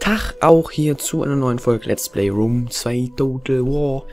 Tag auch hier zu einer neuen Folge Let's Play Room 2 Total War.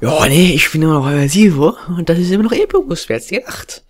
Ja, nee, ich bin immer noch Silver und das ist immer noch Epos, wer hätte gedacht.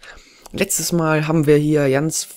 Letztes Mal haben wir hier ganz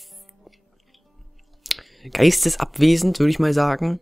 geistesabwesend, würde ich mal sagen,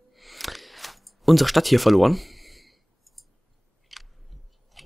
unsere Stadt hier verloren.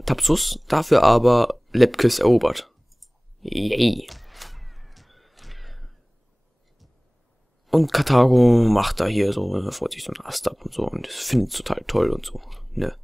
Tapsus, dafür aber Lepkes erobert. Yay. Und Karthago macht da hier so, freut sich so ein Ast ab und so und findet total toll und so. Ne.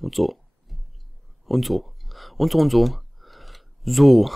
Und so. Und so. Und so und so. So.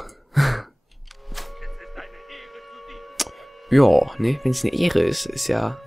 ja, ne, wenn es eine Ehre ist, ist ja.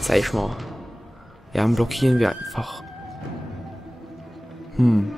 Zeig ich mal. Ja, dann blockieren wir einfach. Hm.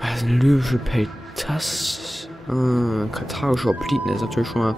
Das ist eine lyrische Peltas. Katharischer Obliten ist natürlich schon mal.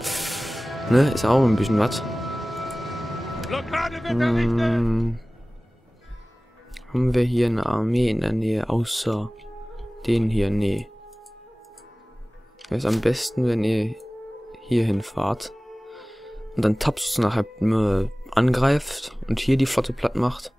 Ne, ist auch ein bisschen was. Hm. Haben wir hier eine Armee in der Nähe, außer den hier? Nee. Wäre es am besten, wenn ihr hier hinfahrt. Und dann Tapsus nachher äh, angreift und hier die Flotte platt macht.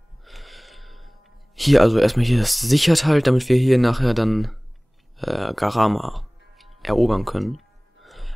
Hier also erstmal hier das sichert halt, damit wir hier nachher dann äh, Garama erobern können.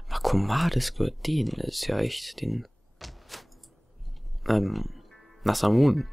Makomades gehört denen, das ist ja echt den ähm, Nasamun.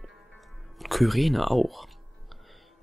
Kyrene auch.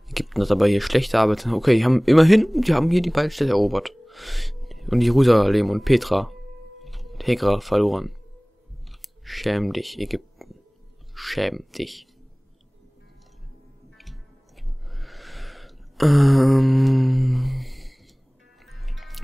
Ägypten hat aber hier schlechte Arbeit. Okay, die haben immerhin, die haben hier die beiden Städte erobert. Und Jerusalem und Petra. Tegra verloren. Schäm dich, Ägypten. Schäm dich. Ähm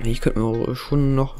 ich könnte mir schon noch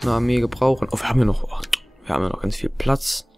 eine Armee gebrauchen. Oh, wir haben ja noch, oh, wir haben ja noch ganz viel Platz.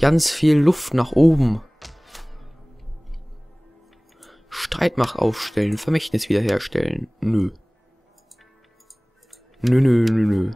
Ganz viel Luft nach oben. Streitmacht aufstellen, Vermächtnis wiederherstellen. Nö. Nö, nö, nö, nö.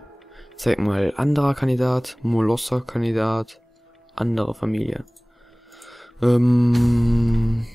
Zeig mal, anderer Kandidat, Molosser Kandidat, andere Familie. Ähm.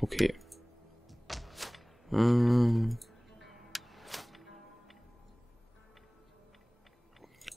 Okay. Hm.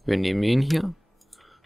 Wir nehmen ihn hier,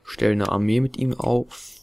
stellen eine Armee mit ihm auf.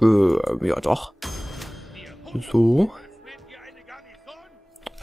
Äh, ja, doch. So.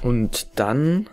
Und dann...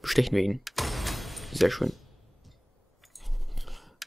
Bestechen wir ihn. Sehr schön.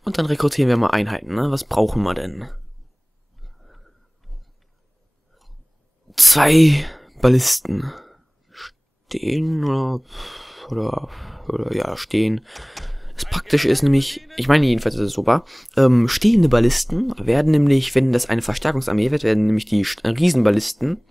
Und dann rekrutieren wir mal Einheiten, ne? Was brauchen wir denn? Zwei Ballisten. Stehen oder, oder, oder ja, stehen. Das Praktische ist nämlich, ich meine jedenfalls ist es super, ähm, stehende Ballisten werden nämlich, wenn das eine Verstärkungsarmee wird, werden nämlich die Riesenballisten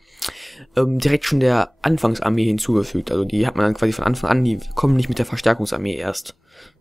ähm, direkt schon der Anfangsarmee hinzugefügt. Also die hat man dann quasi von Anfang an, die kommen nicht mit der Verstärkungsarmee erst.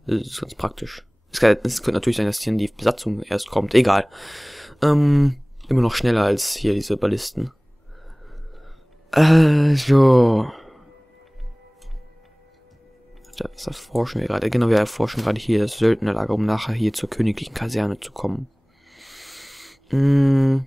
Das ist ganz praktisch. Es, kann, es könnte natürlich sein, dass hier die Besatzung erst kommt. Egal. Ähm, immer noch schneller als hier diese Ballisten. Äh, so. Das erforschen wir gerade. Genau, wir erforschen gerade hier das Söldnerlager, um nachher hier zur königlichen Kaserne zu kommen. Hm.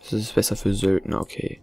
Das ist besser für Söldner, okay.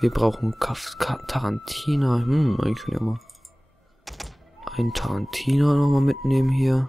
Wir brauchen Kaf Tarantina. Hm, eigentlich ich mal einen Tarantina nochmal mitnehmen hier.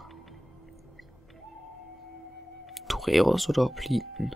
Toreros oder Hopliten?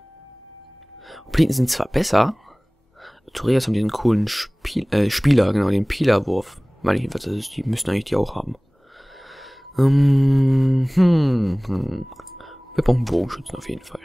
Hopliten sind zwar besser. Toreros haben diesen coolen Spiel, äh, Spieler, genau, den Pielerwurf. Meine ich jedenfalls, das ist, die müssen eigentlich die auch haben. Ähm, hm, hm. Wir brauchen Bogenschützen auf jeden Fall.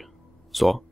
So.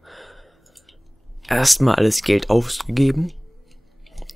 Erstmal alles Geld ausgegeben.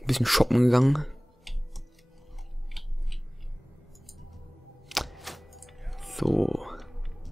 Ein bisschen shoppen gegangen. So.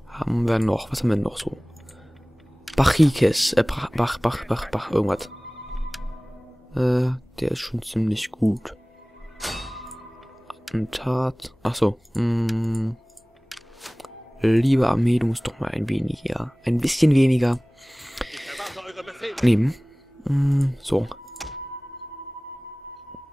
Haben wir noch, was haben wir noch so? Bachikes, äh, Bach, Bach, Bach, Bach, Bach, irgendwas. Äh, der ist schon ziemlich gut. Attentat. Ach so. Mh. Liebe Armee, du musst doch mal ein wenig ja, ein bisschen weniger nehmen. Mh, so.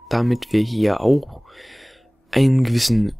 Damit wir hier auch einen gewissen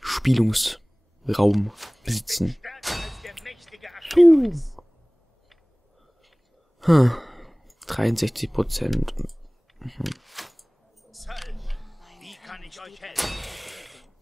Spielungsraum besitzen. Hm. 63 Prozent. Mhm.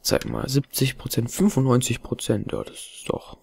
Zeig mal, 70 Prozent, 95 Prozent. Ja, das ist doch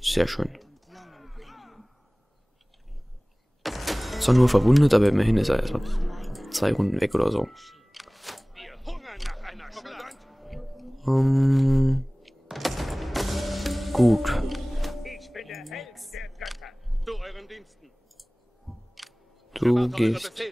sehr schön. Zwar nur verwundet, aber immerhin ist er erstmal zwei Runden weg oder so. Ähm, gut. Du gehst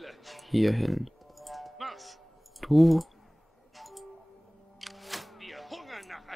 hier hin. Du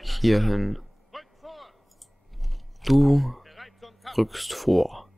hier hin. Du rückst vor.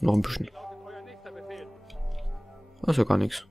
Noch ein bisschen. Das ist ja gar nichts.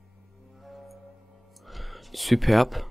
Superb.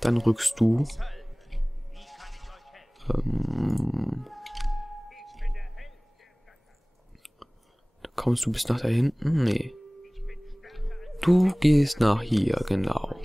Dann rückst du. Ähm, kommst du bis nach da hinten? Nee. Du gehst nach hier, genau.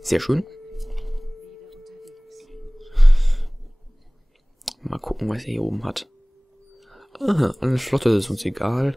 Sehr schön. Mal gucken, was er hier oben hat. Aha, eine Flotte ist uns egal.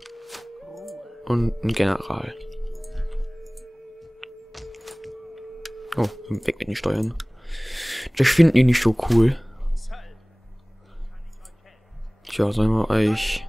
Und ein General. Oh, weg mit den Steuern. Das finden die nicht so cool. Tja, sollen wir euch...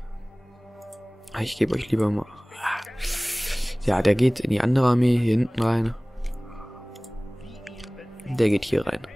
Ah, ich gebe euch lieber mal... Ja, der geht in die andere Armee hier hinten rein. Der geht hier rein.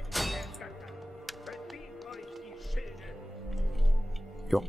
Jo.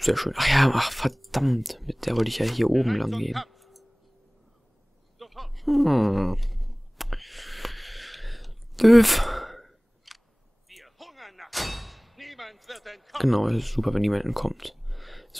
Sehr schön. Ach ja, ach verdammt. Mit der wollte ich ja hier oben lang gehen. Hm. Döf. Genau, ist super, wenn niemand entkommt.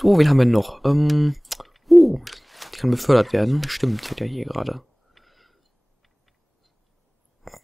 So, wen haben wir noch? Ähm, uh, die kann befördert werden. Stimmt, die hat ja hier gerade.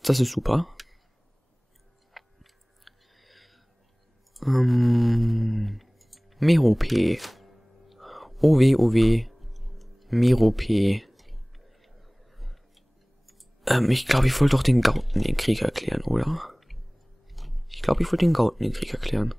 Das ist super. Ähm, Merope. OW, OW. Merope. Ähm, ich glaube, ich wollte doch den Gauten den Krieg erklären, oder? Ich glaube, ich wollte den Gauten den Krieg erklären.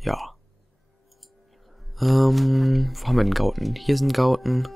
Ja. Ähm, wo haben wir den Gauten? Hier sind Gauten.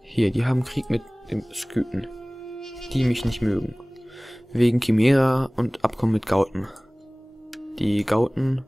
Hier, die haben Krieg mit dem Skythen. Die mich nicht mögen. Wegen Chimera und Abkommen mit Gauten. Die Gauten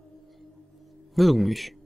mögen mich.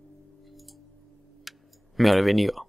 Mehr oder weniger.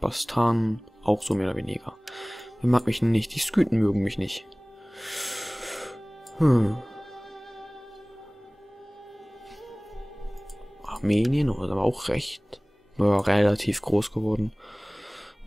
Bastan auch so mehr oder weniger. Wer mag mich nicht? Die Skythen mögen mich nicht. Hm. Armenien, aber auch recht. Ja, relativ groß geworden.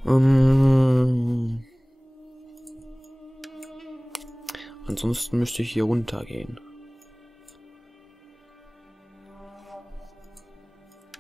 Ähm, ansonsten müsste ich hier runter gehen.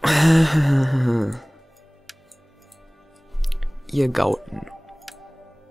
Ihr Gauten.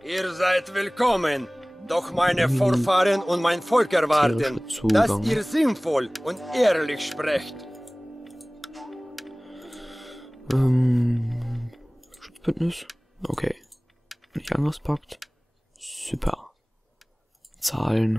Ihr seid willkommen. Doch meine Vorfahren und mein Volk erwarten, dass ihr sinnvoll und ehrlich sprecht. Ähm, Schutzbündnis? Okay. Nicht Angriffspakt? Super. Zahlen.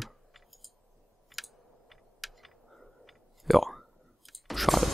Ja. Schade.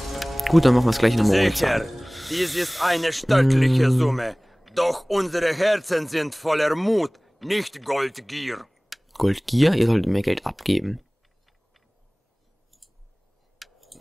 Gut, dann machen wir es gleich nochmal. Sicher. Dies ist eine stattliche mm. Summe. Doch unsere Herzen sind voller Mut, nicht Goldgier. Goldgier? Ihr solltet mehr Geld abgeben.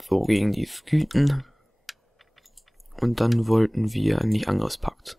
So, gegen die Sküten. Und dann wollten wir nicht Angriffspakt.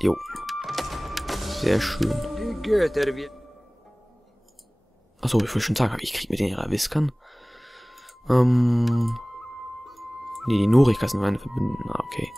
Jo. Sehr schön. Achso, ich wollte schon sagen, ich krieg mit den Raviskern. Ähm. Nee, die Norikas sind meine Verbündeten. Ah, okay.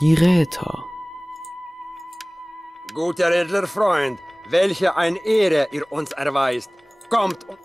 Die Räter. Guter edler Freund, welche eine Ehre ihr uns erweist. Kommt und...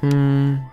Hm.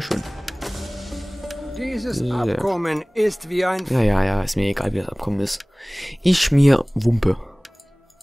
Sehr schön. Dieses Sehr. Abkommen ist wie ein... Ja, ja, ja, ist mir egal, wie das Abkommen ist. Ich mir Wumpe.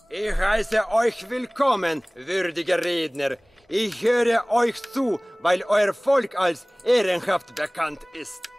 Ich heiße euch willkommen, würdige Redner. Ich höre euch zu, weil euer Volk als ehrenhaft bekannt ist.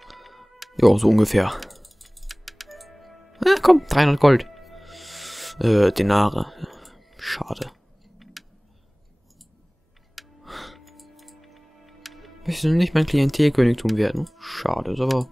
Ja, so ungefähr. Na, komm, 300 Gold. Äh, Denare. Schade. Möchte nicht mein Klientelkönigtum werden? Schade, ist aber...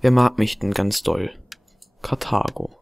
Wer mag mich denn ganz doll? Karthago.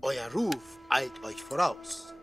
Euer Ruf eilt euch voraus.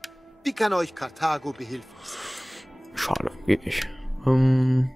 Wie kann euch Karthago behilflich sein? Schade, geht nicht. Ähm...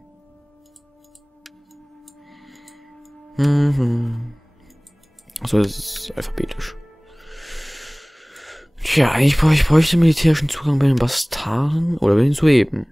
Mhm. Also das ist alphabetisch. Tja, ich, bräuchte, ich bräuchte militärischen Zugang bei den Bastarden oder bei den Sueben.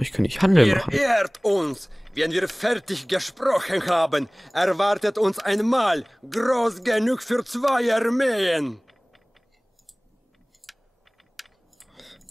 Ich könnte nicht Handel Ihr machen. ehrt uns. Wenn wir fertig gesprochen haben, erwartet uns ein Mahl groß genug für zwei Armeen.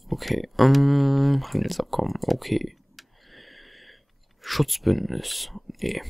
Okay, ähm, Handelsabkommen, okay. Schutzbündnis, nee.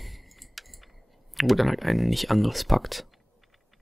Gut, dann halt ein nicht anderes Pakt.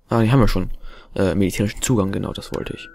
Ah, die haben wir schon. Äh, militärischen Zugang, genau, das wollte ich.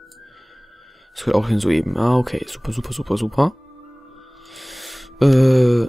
Das gehört auch hin soeben. Ah, okay, super, super, super, super. Äh,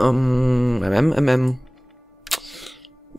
ähm, mm, mm,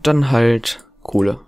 Dann halt Kohle.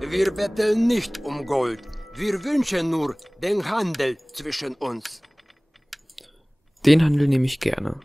Wir betteln nicht um Gold. Wir wünschen nur den Handel zwischen uns. Den Handel nehme ich gerne.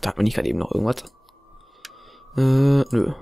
Da hat man nicht gerade eben noch irgendwas. Äh, nö.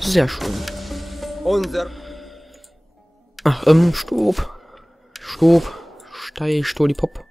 Sehr schön. Unser Ach, ähm, Stopp. Stopp. Stei, Stolipop.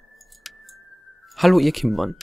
Hallo, ihr Kimbern.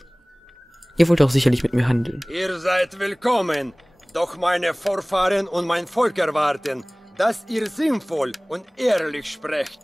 Ihr wollt doch sicherlich mit mir handeln. Ihr seid willkommen, doch meine Vorfahren und mein Volk erwarten, dass ihr sinnvoll und ehrlich sprecht.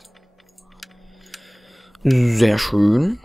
Sehr schön.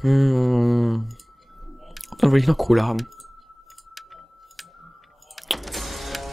Hm. Dann will ich noch Kohle haben.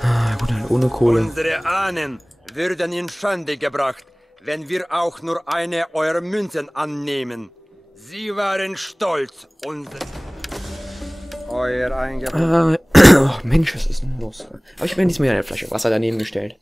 Ah, gut, dann ohne Kohle. Unsere Ahnen würden in Schande gebracht, wenn wir auch nur eine eurer Münzen annehmen. Sie waren stolz und... Euer Eingebrauch. Ah, oh, Mensch, was ist denn los? Aber ich habe mir diesmal eine Flasche Wasser daneben gestellt.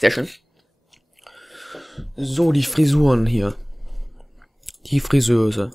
Sehr schön. So, die Frisuren hier. Die Friseuse.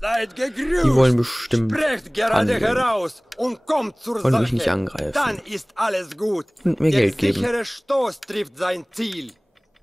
Seid gegrüßt. Die wollen bestimmt Sprecht gerade handeln. heraus und kommt zur Wollen Sache. mich nicht angreifen. Dann ist alles gut. Und mir Der Geld geben. sichere Stoß trifft sein Ziel.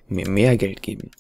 Mir mehr Geld geben.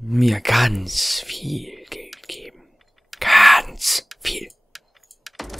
Mir ganz viel Geld geben. Ganz viel.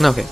Okay.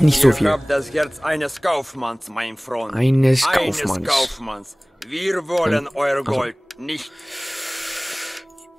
Nicht so Ihr viel. habt das Herz eines Kaufmanns, mein Freund. Eines Eines Kaufmanns. Kaufmanns. Wir wollen euer Gold nicht.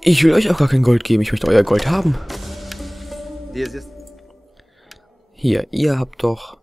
Ich will euch auch gar kein Gold geben. Ich möchte euer Gold haben. Hier, ihr habt doch...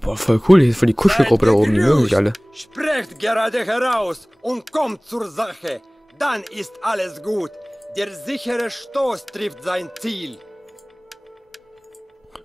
Boah, voll cool. Hier ist voll die Kuschelgruppe da oben. Die mögen sich alle. Sprecht gerade heraus und kommt zur Sache. Dann ist alles gut. Der sichere Stoß trifft sein Ziel.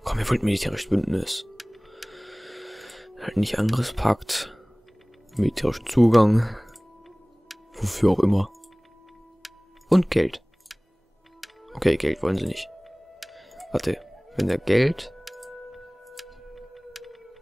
Komm, ihr wollt militärisches Bündnis. Halt nicht anderes Pakt. Militärischen Zugang. Wofür auch immer. Und Geld. Okay, Geld wollen sie nicht. Warte, wenn der Geld...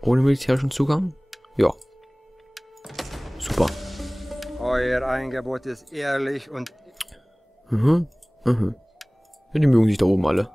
Ohne militärischen Zugang? Ja. Super. Euer Angebot ist ehrlich und Mhm. Mhm. Ja, die mögen sich da oben alle.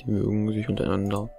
Die mögen sich untereinander.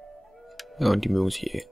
Ja, und die mögen sich eh.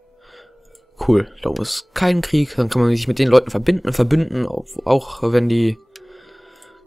Cool. Da oben ist kein Krieg. Dann kann man sich mit den Leuten verbinden und verbünden, auch, auch wenn die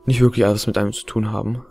nicht wirklich alles mit einem zu tun haben.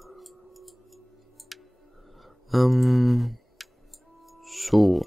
Ähm. So.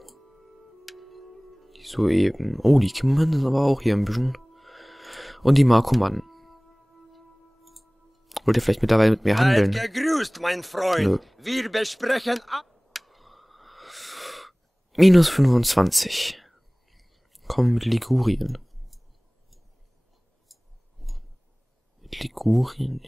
Die soeben. Oh, die Kimmann sind aber auch hier ein bisschen. Und die Marco Mann. Wollt ihr vielleicht mittlerweile mit mir seid handeln? gegrüßt, mein Freund. Nö. Wir besprechen ab. Minus 25. Komm mit Ligurien. Ligurien?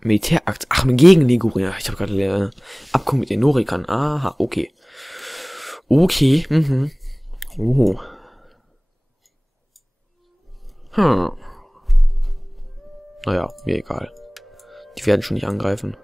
Militärakt. Ach, gegen Ligurien. Ich habe gerade äh, Abkommen mit den Norikern. Aha, okay. Okay, mhm. Oh. Hm. Naja, mir egal. Die werden schon nicht angreifen.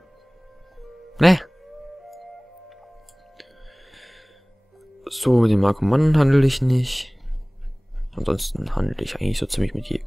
Ne. So, mit dem Marco handle ich nicht. Ansonsten handle ich eigentlich so ziemlich mit jedem.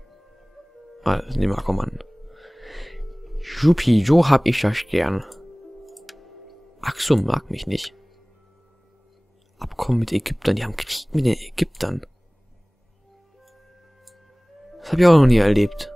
Ah, dem Marco Mann. Jupi, so hab ich das gern. Axum mag mich nicht. Abkommen mit Ägyptern, die haben Krieg mit den Ägyptern. Das habe ich auch noch nie erlebt.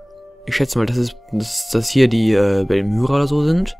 Ich schätze mal, das ist, dass das hier die äh, Belmyra oder so sind.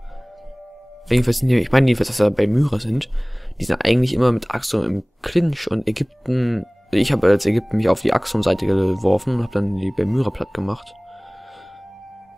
Jedenfalls sind die, ich meine jedenfalls, dass da Belmyra sind. Die sind eigentlich immer mit Axum im Clinch und Ägypten. Ich habe als Ägypten mich auf die Axum-Seite geworfen und habe dann die Belmyra platt gemacht.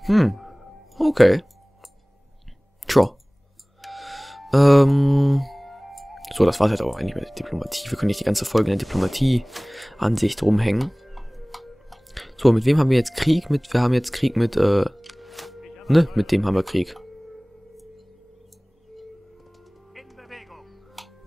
Hm. Okay. Tja. Ähm. So, das war's jetzt aber eigentlich mit der Diplomatie. Wir können nicht die ganze Folge in der Diplomatie-Ansicht rumhängen. So, mit wem haben wir jetzt Krieg? Mit, wir haben jetzt Krieg mit, äh, ne, mit dem haben wir Krieg.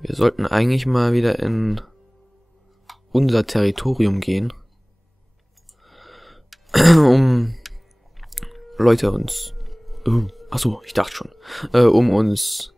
Wir sollten eigentlich mal wieder in unser Territorium gehen. um Leute uns... Uh, achso, ich dachte schon. Äh, um uns...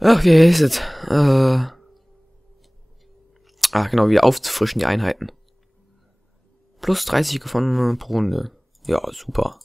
Ach, wie heißt es? Äh, ah, genau, wieder aufzufrischen, die Einheiten. Plus 30 gefunden pro Runde. Ja, super.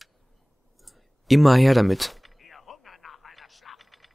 Immer her damit.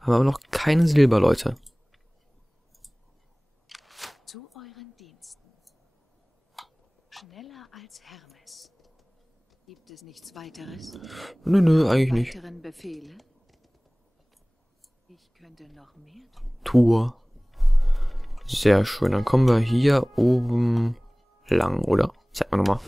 Haben aber noch keine Silber, Leute. Zu euren Diensten. Schneller als Hermes. Gibt es nichts weiteres? Nö, nö, eigentlich nicht. Weiteren Befehle? Ich könnte noch mehr tun. Tour. Sehr schön. Dann kommen wir hier oben lang, oder? Zeig mal nochmal.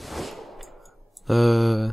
Äh.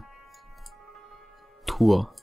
Tour.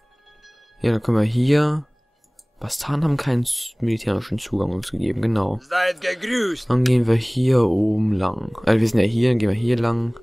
Ja, dann können wir hier. Bastan haben keinen militärischen Zugang uns gegeben, genau. Seid gegrüßt. Dann gehen wir hier oben lang. Also wir sind ja hier, dann gehen wir hier lang.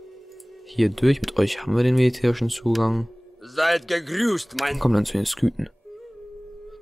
Hier durch. Mit euch haben wir den militärischen Zugang. Seid gegrüßt, mein Dann kommen dann zu den Sküten.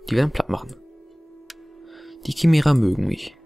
Die werden platt machen. Die Chimera mögen mich.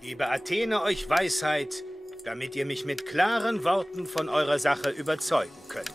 Gebe Athene euch Weisheit, damit ihr mich mit klaren Worten von eurer Sache überzeugen könnt.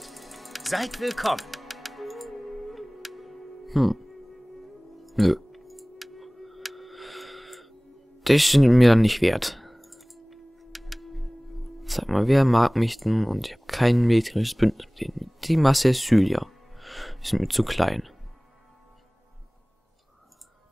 Seid willkommen. Nö. Das sind mir dann nicht wert. Sag mal, wer mag mich denn? Und ich habe kein militärisches Bündnis mit denen. Die Masse Sylia. Die sind mir zu klein.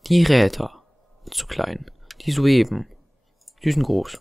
Die Räter. Zu klein. Die Sueben. Die sind groß.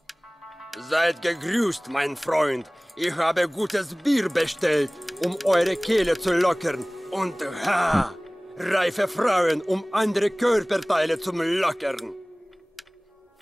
Seid gegrüßt, mein Freund. Ich habe gutes Bier bestellt, um eure Kehle zu lockern. Und ha, reife Frauen, um andere Körperteile zu lockern.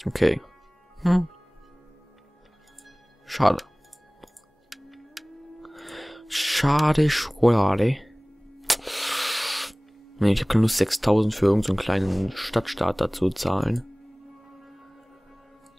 Okay. Hm. Schade. Schade Schokolade. Nee, ich habe keine Lust, 6000 für irgendeinen so einen kleinen Stadtstaat zu zahlen.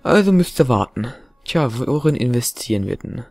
Also müsst ihr warten. Tja, worin investieren wir denn?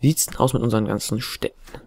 Wie sieht's denn aus mit unseren ganzen Städten?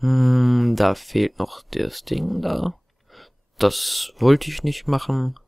Hm, da fehlt noch das Ding da. Das wollte ich nicht machen.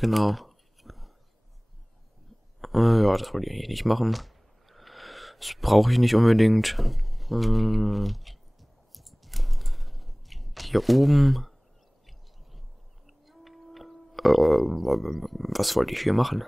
Genau. Äh, ja, das wollte ich eigentlich nicht machen. Das brauche ich nicht unbedingt. Hm. Hier oben. Äh, was wollte ich hier machen?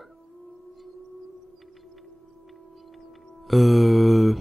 Äh, ich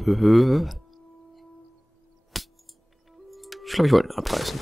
glaube, ich wollte ihn abreißen.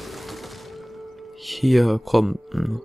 Hier kommt ein,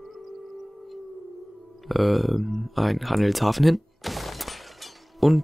ähm, ein Handelshafen hin. Und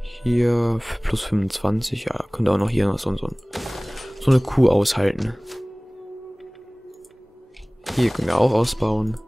hier plus 25. Ja, könnte auch noch hier noch so, so, so eine Kuh aushalten. Hier können wir auch ausbauen.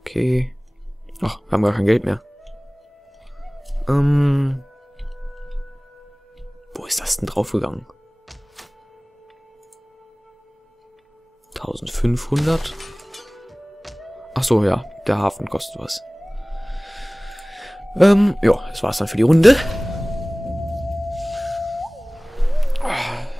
Okay. Ach, wir haben gar kein Geld mehr. Ähm. Wo ist das denn draufgegangen? 1500? Ach so, ja, der Hafen kostet was. Ähm, ja, das war's dann für die Runde.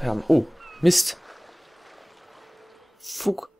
Ähm, oh, Mist. Fuck.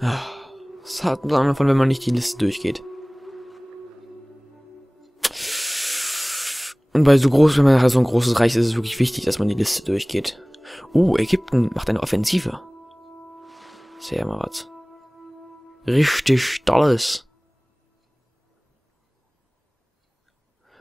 Ah, das hat man davon, wenn man nicht die Liste durchgeht. Und bei so groß, wenn man nachher so ein großes Reich ist, ist es wirklich wichtig, dass man die Liste durchgeht. Uh, Ägypten macht eine Offensive. Sehr mal was. Richtig dolles.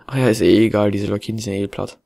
Ach ja, ist eh egal, diese Lokinen sind eh platt.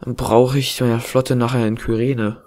Dann brauche ich meine Flotte nachher in Kyrene.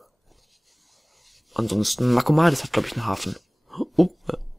Ansonsten, Makomades hat, glaube ich, einen Hafen. Oh,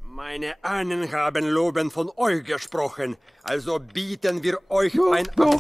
Meine Ahnen haben Loben von euch gesprochen, also bieten wir euch ja, ein... ja,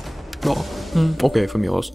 ja. Hm, okay, von mir aus.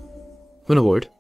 Wenn ihr wollt.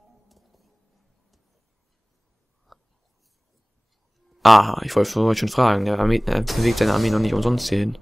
Aha, ich wollte schon fragen. Der Armee, äh, bewegt seine Armee noch nicht umsonst hierhin.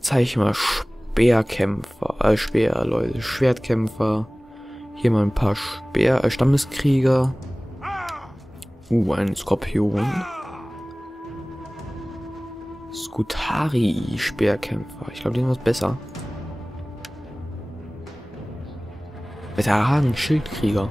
Zeig mal Speerkämpfer, äh, Speer, Leute, Schwertkämpfer. Hier mal ein paar Speer, äh, Stammeskrieger. Uh, ein Skorpion. Skutari, Speerkämpfer. Ich glaube, sind was besser. Veteranen, Schildkrieger.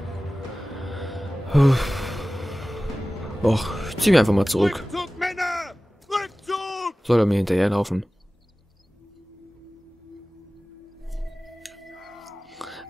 Och, ich zieh mich einfach mal zurück. Rückzug, Männer! Rückzug! Soll er mir hinterherlaufen?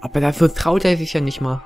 Aber dafür traut er sich ja nicht mal.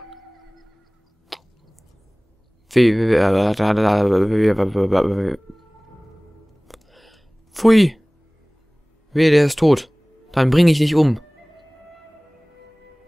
Pfui. Wehe, der ist tot. Dann bring ich dich um.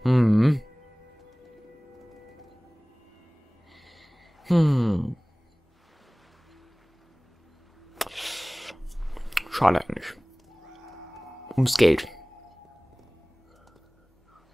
Hm. Hm. Schade eigentlich. Ums Geld.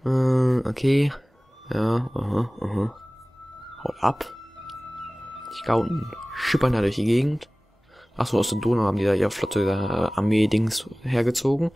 Äh, okay. Ja, aha, aha. Haut ab. Die Scouten schippern da durch die Gegend. Achso, aus der Donau haben die da ihre Flotte der Armee-Dings hergezogen.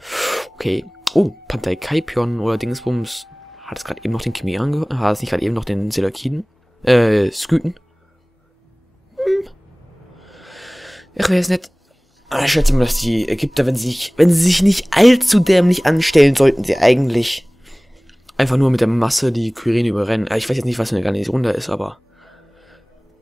Okay. Oh, Pantai Kaipion oder Dingsbums. Hat es gerade eben noch den Chimären gehört? Hat es nicht gerade eben noch den Seleukiden? Äh, Sküten? Hm. Wäre es nett. Ich schätze mal, dass die Ägypter, wenn sie sich, wenn sie sich nicht allzu dämlich anstellen, sollten sie eigentlich einfach nur mit der Masse die Kyrene überrennen. Äh, Ich weiß jetzt nicht, was eine Garnison da ist, aber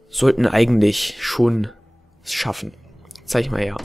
sollten eigentlich schon es schaffen. Zeig mal her.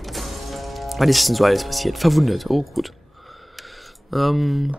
Was ist denn so alles passiert? Verwundet. Oh, gut. Ähm,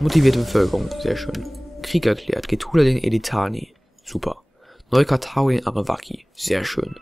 motivierte Bevölkerung. Sehr schön. Krieg erklärt. Getula den Editani. Super. Neukarthago den Arawaki. Sehr schön.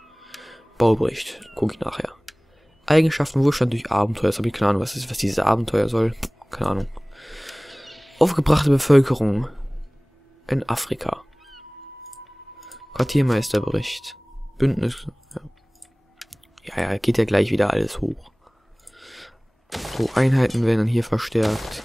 Baubericht. Guck ich nachher. Eigenschaften Wohlstand durch Abenteuer. Das habe ich keine Ahnung, was, ist, was dieses Abenteuer soll. Keine Ahnung. Aufgebrachte Bevölkerung in Afrika. Quartiermeisterbericht. Bündnis. Ja. ja, ja, geht ja gleich wieder alles hoch. So, Einheiten werden dann hier verstärkt.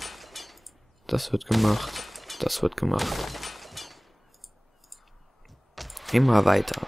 Das wird gemacht. Das wird gemacht. Immer weiter.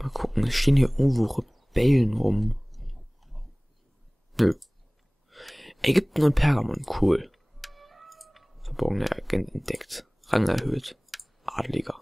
Mal gucken, es stehen hier irgendwo Rebellen rum. Nö. Ägypten und Pergamon, cool. Verborgener Agent entdeckt. Rang erhöht. Adeliger.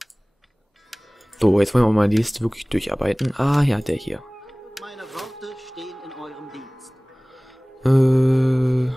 So, jetzt wollen wir mal die Liste wirklich durcharbeiten. Ah, ja, der hier. Meine Worte stehen in eurem Dienst. Äh,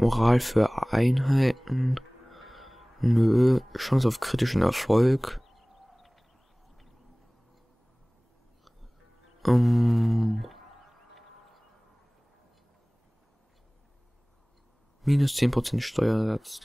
Moral für Einheiten. Nö. Chance auf kritischen Erfolg. Ähm, minus 10% Steuersatz.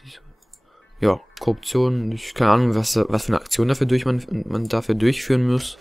Ja, Korruption. Ich keine Ahnung, was, was für eine Aktion dafür durch man, man dafür durchführen muss.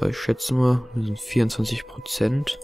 Aber ich schätze mal, das sind 24 Prozent.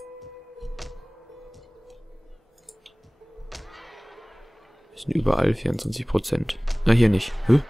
Das sind überall 24 Prozent. Na, hier nicht. Hä?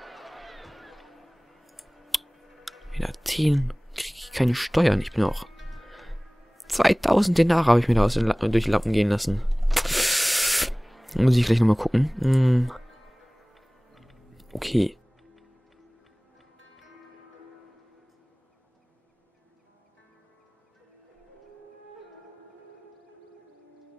In Athen keine Steuern. Ich bin auch... 2000 Denare habe ich mir da aus den durch die Lappen gehen lassen. Muss ich gleich nochmal gucken. Hm. Okay.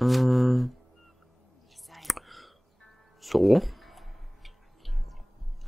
Ähm, So.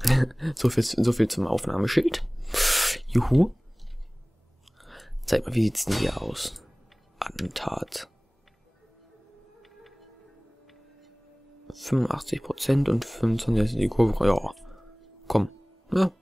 so, viel, so viel zum Aufnahmeschild. Juhu. Zeig mal, wie sieht's denn hier aus? Attentat. 85% und 25 ist die Kurve. Ja. Komm. Ja.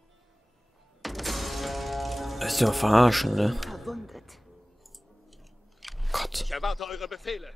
Das ist ja verarschen, ne? Verwundet. Gott. Ich erwarte eure Befehle.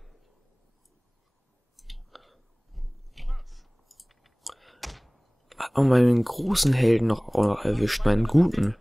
Man meinen großen Helden noch, auch noch erwischt, meinen guten.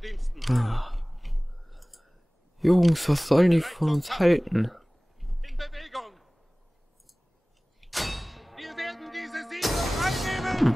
Diensten. Jungs, was sollen die von uns halten? In Bewegung. Wir werden diese Siedlung einnehmen.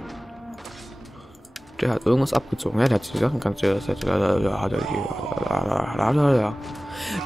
Der hat irgendwas abgezogen. Ja, der hat die Sachen ganz ja, das hat, ja, hat ja.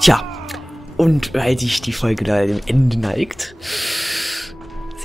Tja, und weil sich die Folge da dem Ende neigt,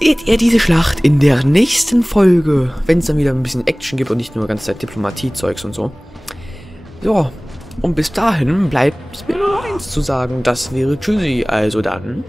seht ihr diese Schlacht in der nächsten Folge, wenn es dann wieder ein bisschen Action gibt und nicht nur ganze Zeit Diplomatie-Zeugs und so. Ja, und bis dahin bleibt mir nur eins zu sagen, das wäre Tschüssi. Also dann,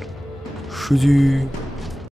Tschüssi.